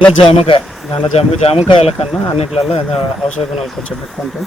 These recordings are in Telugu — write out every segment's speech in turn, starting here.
ఇలా జామకాయ దాని జామ జామకాయల కన్నా అన్నిట్లలో ఔషధ గుణాలు కొంచెం ఎక్కువ ఉంటాయి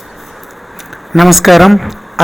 నమస్కారం.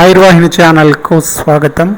ఆయుర్వాహిని ఛానల్కు స్వాగతం.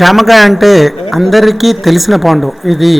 జామకాయ అంటే అందరికీ తెలిసిన పండు. ఇది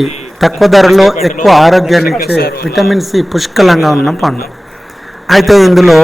తక్కువ ధరలో ఎక్కువ ఆరోగ్యాన్ని ఇచ్చే విటమిన్ సి పుష్కలంగా ఉన్న పండు. అయితే ఇందులో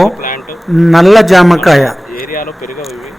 నల్ల జామకాయ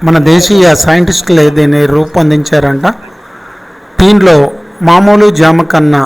మన దేశీయ సైంటిస్టులు దీన్ని రూపొందించారంట? దీనిలో మామూలు జామ కన్నా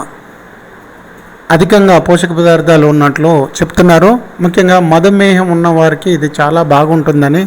అధికంగా పోషక పదార్థాలు ఉన్నట్లు చెప్తున్నారు. ముఖ్యంగా మధుమేహం ఉన్న వారికి ఇది చాలా బాగుంటుందని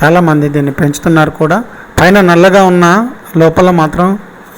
చాలామంది దీన్ని పెంచుతున్నారు కూడా. పైన నల్లగా ఉన్న లోపల మాత్రం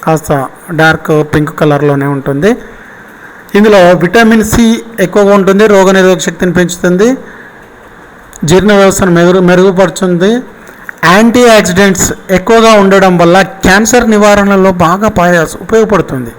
కాస్త డార్క్ పింక్ కలర్లోనే ఉంటుంది. ఇందులో విటమిన్ సి ఎక్కువగా ఉంటుంది రోగనిరోధక శక్తిని పెంచుతుంది జీర్ణ వ్యవస్థను మెరుగు మెరుగుపరుచుతుంది యాంటీ ఆక్సిడెంట్స్ ఎక్కువగా ఉండడం వల్ల క్యాన్సర్ నివారణలో బాగా పాయ ఉపయోగపడుతుంది.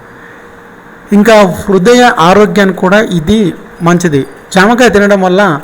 ఇంకా హృదయ ఆరోగ్యానికి కూడా ఇది మంచిది. జామకాయ తినడం వల్ల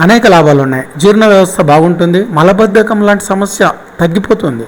అనేక లాభాలు ఉన్నాయి. జీర్ణ వ్యవస్థ బాగుంటుంది. మలబద్ధకం లాంటి సమస్య తగ్గిపోతుంది.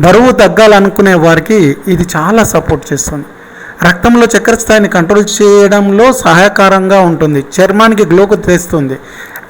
బరువు తగ్గాలనుకునే వారికి ఇది చాలా సపోర్ట్ చేస్తుంది. రక్తంలో చక్కెర స్థాయిని కంట్రోల్ చేయడంలో సహాయకరంగా ఉంటుంది. చర్మానికి గ్లోకు తెస్తుంది.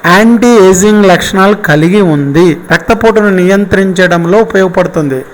యాంటీ ఏజింగ్ లక్షణాలు కలిగి ఉంది. రక్తపోటును నియంత్రించడంలో ఉపయోగపడుతుంది.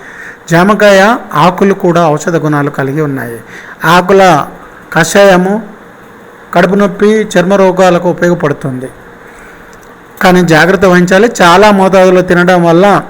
జామకాయ ఆకులు కూడా ఔషధ గుణాలు కలిగి ఉన్నాయి. ఆకుల కషాయము కడుపు నొప్పి చర్మ రోగాలకు ఉపయోగపడుతుంది. కానీ జాగ్రత్త వహించాలి. చాలా మోతాదులో తినడం వల్ల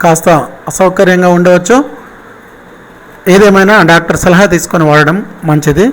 కాస్త అసౌకర్యంగా ఉండవచ్చు. ఏదేమైనా డాక్టర్ సలహా తీసుకొని వాడడం మంచిది.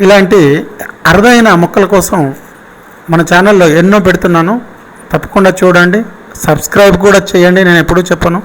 ఇలాంటి అరుదైన మొక్కల కోసం మన ఛానల్లో ఎన్నో పెడుతున్నాను. తప్పకుండా చూడండి. సబ్స్క్రైబ్ కూడా చేయండి. నేను ఎప్పుడూ చెప్పను.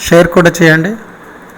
షేర్ కూడా చేయండి.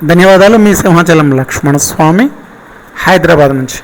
ధన్యవాదాలు. మీ సింహాచలం లక్ష్మణ స్వామి హైదరాబాద్ నుంచి.